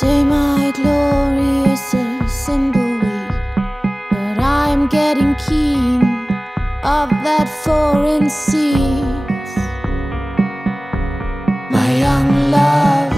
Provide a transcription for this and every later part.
Say my glory is a simple way, but I'm getting keen of that foreign sea. My young love,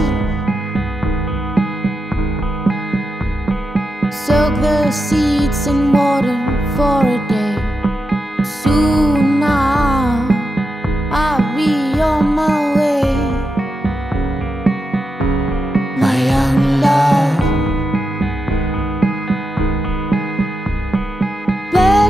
soak the seeds in water for a day.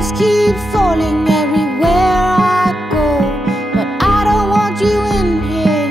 Petals keep falling everywhere I go. But I don't want you in here.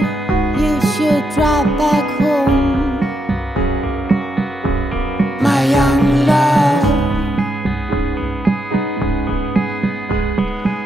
You should drive back home. My young love.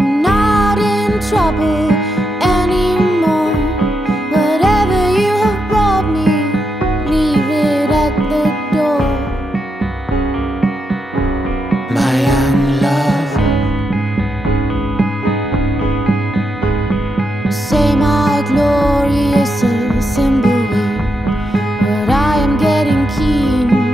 I'm not in trouble.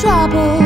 trouble.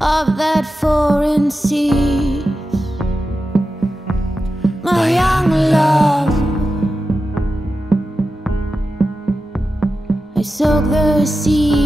of that foreign sea. My, My young love, I soak the sea.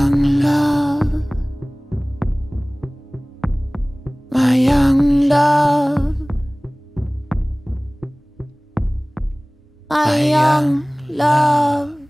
my young love.